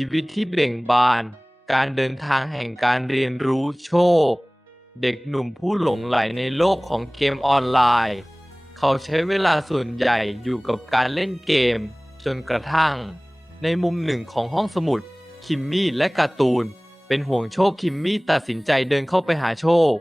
ชีวิตที่เบ่งบาน การเดินทางแห่งการเรียนรู้โชค เด็กหนุ่มผู้หลงไหลในโลกของเกมออนไลน์ เขาใช้เวลาส่วนใหญ่อยู่กับการเล่นเกม จนกระทั่ง ในมุมหนึ่งของห้องสมุด คิมมี่และการ์ตูน เป็นห่วงโชคคิมมี่ตัดสินใจเดินเข้าไปหาโชค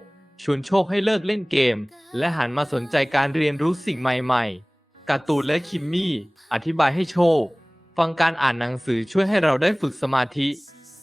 ชวนโชคให้เลิกเล่นเกม และหันมาสนใจการเรียนรู้สิ่งใหม่ๆการ์ตูนและคิมมี่อธิบายให้โชค ฟังการอ่านหนังสือช่วยให้เราได้ฝึกสมาธิ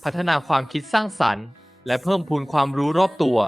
พัฒนาความคิดสร้างสรรค์ และเพิ่มพูนความรู้รอบตัว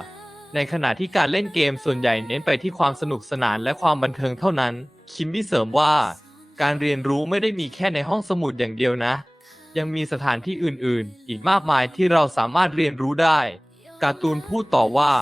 ในขณะที่การเล่นเกมส่วนใหญ่เน้นไปที่ความสนุกสนานและความบันเทิงเท่านั้น คิมมี่เสริมว่า การเรียนรู้ไม่ได้มีแค่ในห้องสมุดอย่างเดียวนะ ยังมีสถานที่อื่นๆ อีกมากมายที่เราสามารถเรียนรู้ได้ การ์ตูนพูดต่อว่า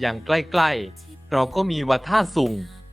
อย่างใกล้ๆ เราก็มีวัดท่าสุง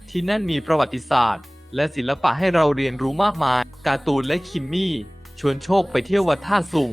ที่นั่นมีประวัติศาสตร์ และศิลปะให้เราเรียนรู้มากมาย การ์ตูนและคิมมี่ ชวนโชคไปเที่ยววัดท่าสุง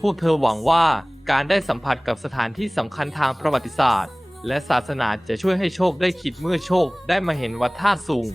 พวกเธอหวังว่าการได้สัมผัสกับสถานที่สำคัญทางประวัติศาสตร์ และศาสนาจะช่วยให้โชคได้คิดเมื่อโชคได้มาเห็นวัดท่าสุง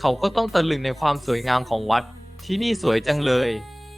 เขาก็ต้องตะลึงในความสวยงามของวัด ที่นี่สวยจังเลย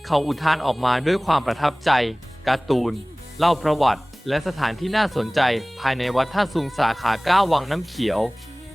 เขาอุทานออกมาด้วยความประทับใจ การ์ตูน เล่าประวัติ และสถานที่น่าสนใจ ภายในวัดท่าซุงสาขาก้าวังน้ำเขียว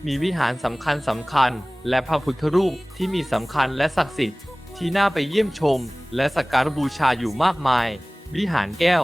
มีวิหารสำคัญสำคัญ และพระพุทธรูปที่มีสำคัญและศักดิ์สิทธิ์ที่น่าไปเยี่ยมชม และสักการบูชาอยู่มากมาย วิหารแก้ว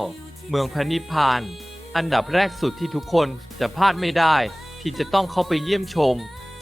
เมืองพระนิพพาน อันดับแรกสุดที่ทุกคนจะพลาดไม่ได้ ที่จะต้องเข้าไปเยี่ยมชม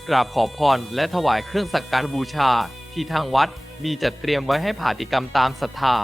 กราบขอพรและถวายเครื่องสักการบูชา ที่ทางวัดมีจัดเตรียมไว้ให้ผาติกรรมตามศรัทธา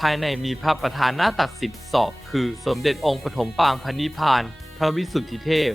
ภายในมีพระประธานหน้าตักสิบศอกคือสมเด็จองค์ปฐมปางพระนิพพาน พระวิสุทธิเทพ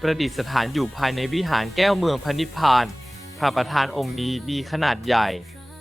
ประดิษฐานอยู่ภายในวิหารแก้วเมืองพนิพานพระประธานองค์นี้มีขนาดใหญ่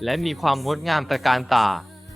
และมีความงดงามตระการตา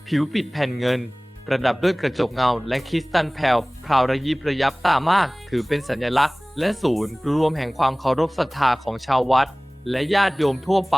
ผิวปิดแผ่นเงิน ประดับด้วยกระจกเงาและคริสตัลแผ่วพราวระยิบระยับตามาก ถือเป็นสัญลักษณ์ และศูนย์รวมแห่งความเคารพศรัทธาของชาววัด และญาติโยมทั่วไป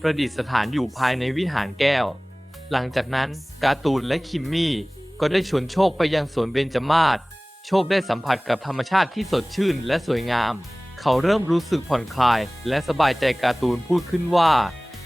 ประดิษฐานอยู่ภายในวิหารแก้ว หลังจากนั้นการ์ตูนและคิมมี่ก็ได้ชวนโชคไปยังสวนเบญจมาศ โชคได้สัมผัสกับธรรมชาติที่สดชื่นและสวยงาม เขาเริ่มรู้สึกผ่อนคลาย และสบายใจการ์ตูนพูดขึ้นว่า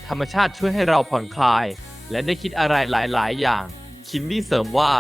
ธรรมชาติช่วยให้เราผ่อนคลาย และได้คิดอะไรหลาย ๆ อย่าง คิมมี่เสริมว่า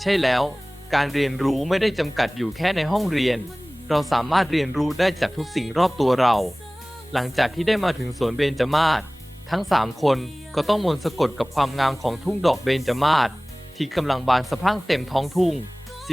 ใช่แล้ว การเรียนรู้ไม่ได้จำกัดอยู่แค่ในห้องเรียน เราสามารถเรียนรู้ได้จากทุกสิ่งรอบตัวเรา หลังจากที่ได้มาถึงสวนเบญจมาศทั้ง 3 คนก็ต้องมนสะกดกับความงามของทุ่งดอกเบญจมาศที่กำลังบานสะพรั่งเต็มท้องทุ่ง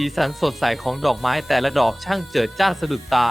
สีสันสดใสของดอกไม้แต่ละดอกช่างเจิดจ้าสะดุดตา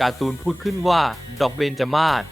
การ์ตูนพูดขึ้นว่า ดอกเบญจมาศ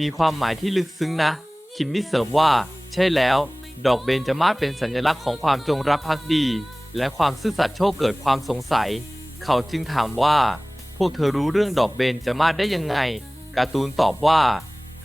มีความหมายที่ลึกซึ้งนะ คิมมิเสริมว่า ใช่แล้ว ดอกเบญจมาศเป็นสัญลักษณ์ของความจงรักภักดี และความซื่อสัตย์โชคเกิดความสงสัย เขาจึงถามว่า พวกเธอรู้เรื่องดอกเบญจมาศได้ยังไง การ์ตูนตอบว่า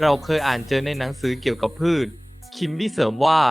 เราเคยอ่านเจอในหนังสือเกี่ยวกับพืช คิมมี่เสริมว่า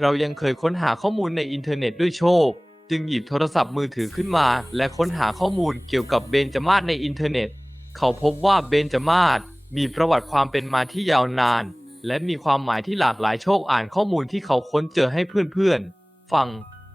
เรายังเคยค้นหาข้อมูลในอินเทอร์เน็ตด้วยโชค จึงหยิบโทรศัพท์มือถือขึ้นมา และค้นหาข้อมูลเกี่ยวกับเบญจมาศในอินเทอร์เน็ต เขาพบว่าเบญจมาศมีประวัติความเป็นมาที่ยาวนาน และมีความหมายที่หลากหลายโชคอ่านข้อมูลที่เขาค้นเจอให้เพื่อนๆ ฟัง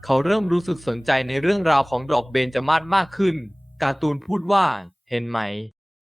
เขาเริ่มรู้สึกสนใจในเรื่องราวของดอกเบญจมาศมากขึ้น การ์ตูนพูดว่า เห็นไหม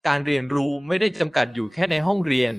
การเรียนรู้ไม่ได้จำกัดอยู่แค่ในห้องเรียน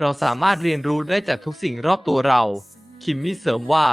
เราสามารถเรียนรู้ได้จากทุกสิ่งรอบตัวเรา คิมมี่เสริมว่า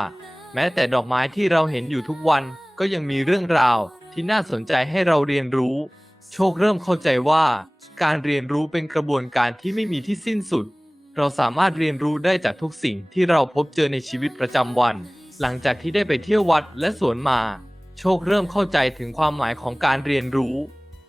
แม้แต่ดอกไม้ที่เราเห็นอยู่ทุกวัน ก็ยังมีเรื่องราวที่น่าสนใจให้เราเรียนรู้ โชคเริ่มเข้าใจว่า การเรียนรู้เป็นกระบวนการที่ไม่มีที่สิ้นสุด เราสามารถเรียนรู้ได้จากทุกสิ่งที่เราพบเจอในชีวิตประจำวัน หลังจากที่ได้ไปเที่ยววัดและสวนมา โชคเริ่มเข้าใจถึงความหมายของการเรียนรู้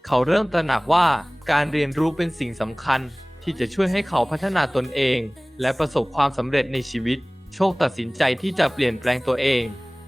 เขาเริ่มตระหนักว่าการเรียนรู้เป็นสิ่งสำคัญ ที่จะช่วยให้เขาพัฒนาตนเอง และประสบความสำเร็จในชีวิต โชคตัดสินใจที่จะเปลี่ยนแปลงตัวเอง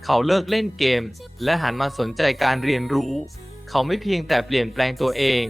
เขาเลิกเล่นเกม และหันมาสนใจการเรียนรู้ เขาไม่เพียงแต่เปลี่ยนแปลงตัวเอง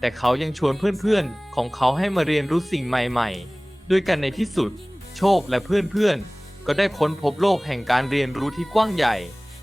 แต่เขายังชวนเพื่อนๆ ของเขาให้มาเรียนรู้สิ่งใหม่ๆ ด้วยกันในที่สุด โชคและเพื่อนๆ ก็ได้ค้นพบโลกแห่งการเรียนรู้ที่กว้างใหญ่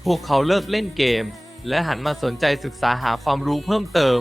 พวกเขาเลิกเล่นเกม และหันมาสนใจศึกษาหาความรู้เพิ่มเติม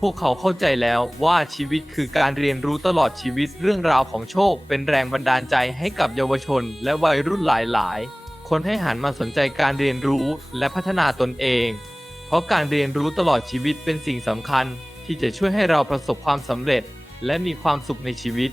พวกเขาเข้าใจแล้วว่าชีวิตคือการเรียนรู้ตลอดชีวิตเรื่องราวของโชค เป็นแรงบันดาลใจให้กับเยาวชน และวัยรุ่นหลายๆ คนให้หันมาสนใจการเรียนรู้และพัฒนาตนเอง เพราะการเรียนรู้ตลอดชีวิตเป็นสิ่งสำคัญที่จะช่วยให้เราประสบความสำเร็จ และมีความสุขในชีวิต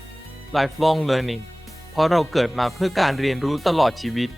lifelong learning เพราะเราเกิดมาเพื่อการเรียนรู้ตลอดชีวิต